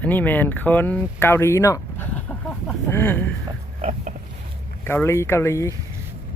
อันนี้แมนคนเกาหลีเนาะ เกาหลีเกาหลี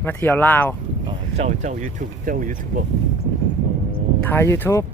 มาเที่ยวลาว อ๋อเจ้าเจ้า YouTube เจ้า YouTube บอกถ่าย YouTube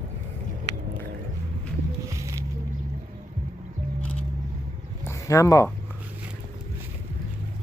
งามบ่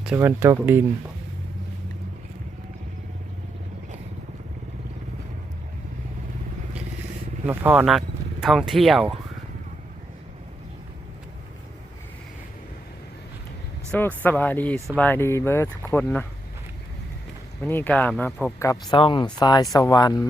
จะวันตกดิน มาพ่อนักท่องเที่ยว สุขสบายดีสบายดีเบิร์ทุกคนเนาะวันนี้ก็มาพบกับซ่องทรายสวรรค์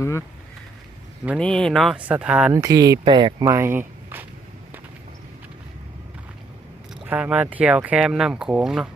วันนี้เนาะสถานที่แปลกใหม่พามาเที่ยวแคมน้ำโขงเนาะ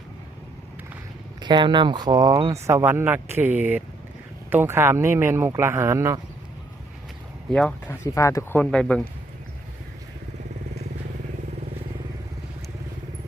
แคมน้ำของสวรรค์นักเขต ตรงขามนี่เมนมุกละหารเนาะเดี๋ยวสิพาทุกคนไปเบิง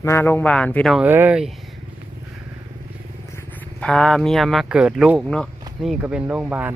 มาโรงพยาบาลพี่น้องเอ้ย พาเมียมาเกิดลูกเนาะ นี่ก็เป็นโรงพยาบาล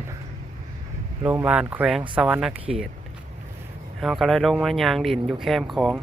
โรงพยาบาลแขวงสวรรณเขตเราก็เลยลงมายางดินอยู่แคมของ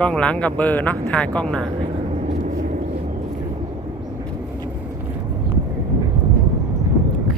กล้องหลังกับเบอร์เนาะ ถ่ายกล้องหน้า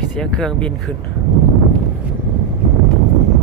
เสียงเครื่องบินขึ้น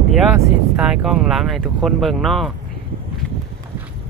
เดี๋ยวสิถ่ายกล้องหลังให้ทุกคนเบิ่งนอก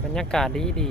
บรรยากาศดีดี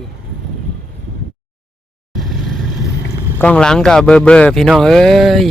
กล้องหลังกับเบอร์เบอร์พี่น้องเอ้ย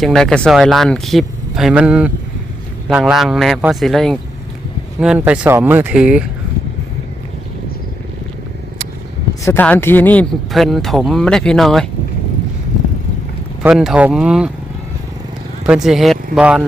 จึงได้กระซอยลันคลิปให้มันลังๆแน่เพราะสิเลยเองเงินไปสอบมือถือ สถานที่นี่เพิ่นถมไม่ได้พี่น้องเอ้ยเพิ่นถม เพิ่นสิเฮ็ดบอล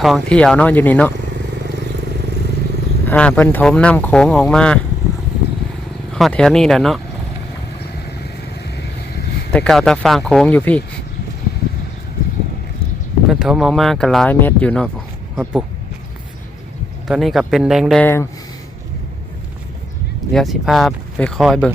ทองเที่ยวเนาะอยู่นี่เนาะ อ่าเพิ่นถมน้ำโขงออกมาฮอดแถวนี้แหละเนาะแต่เก่าตาฟางโขงอยู่พี่ เพิ่นถมออกมาก็หลายเม็ดอยู่เนาะฮอดปุกตอนนี้ก็เป็นแดงๆเดี๋ยวสิพาไปคอยเบิ่ง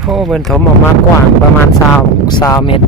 โอ้เบิ่นถมออกมากว้างประมาณซาวซาวเมตร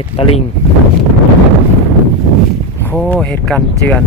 ห็ดตะลิงโอ้เห็ดกันเจือน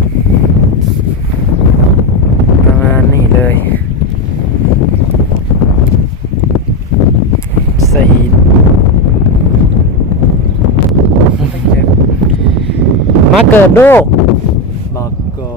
ประมาณนี้เลยสหีดมาเกิดลูกมาก็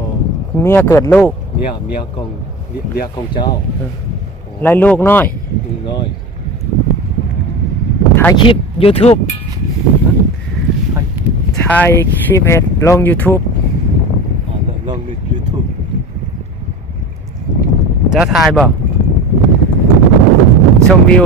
เมียเกิดลูกเมียเมียของเมียเมียของเจ้าเออไล่ลูกน้อยลุงน้อยถ่ายคลิป YouTube ถ่ายคลิปเห็ดลง YouTube อ่าลองใน YouTube จะถ่ายบ่ชมวิว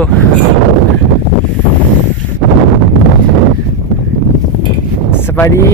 สบายดี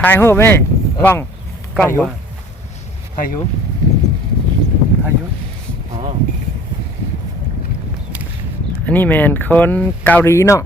ถ่ายรูปไหมกล้องกล้องถ่ายรูปบ่ทายุทายุอ๋ออันนี้แมนคนเกาหลีเนาะ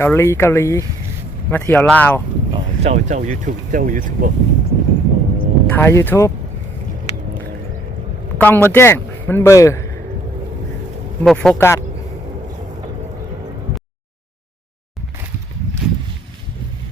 เกาหลีเกาหลีมาเที่ยวลาวอ๋อเจ้าเจ้า YouTube เจ้า YouTube บอกถ่าย YouTube กล้องบนแจ้ง มันเบลอร์บ่โฟกัส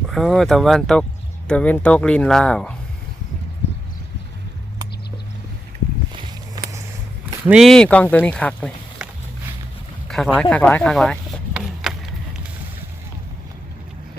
โอ้ตะวันตกตะเวนตกลินลาว นี่กล้องตัวนี้คักเลยคักหลายคักหลายคักหลายเ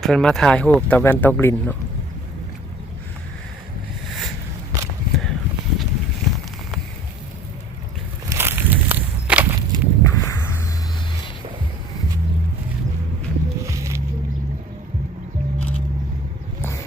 พิ่นมาถ่ายรูปตะเวนตกลินเนาะ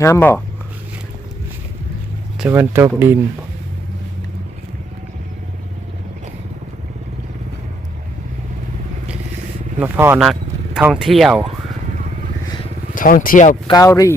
งามบ่จะวันตกดิน มาพ่อนักท่องเที่ยว ท่องเที่ยวเกาหลี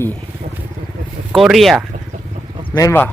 โกเรียแม่นบ่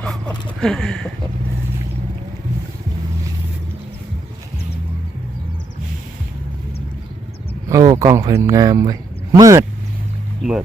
โอ้กล้องเพิ่นงามเว้ยมืดเมื่อ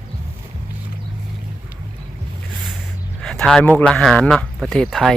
ทายมุกละหารเนาะประเทศไทย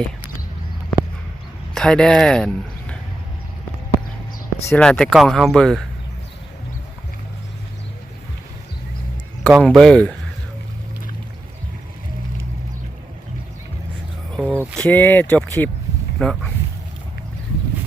ไทยแดนด์สิลายแต่กล้องเฮาเบอร์ กล้องเบอร์ โอเคจบคลิปเนาะ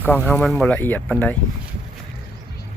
กล้องเฮามันบ่ละเอียดปันใด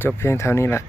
จบเพียงเท่านี้แหละ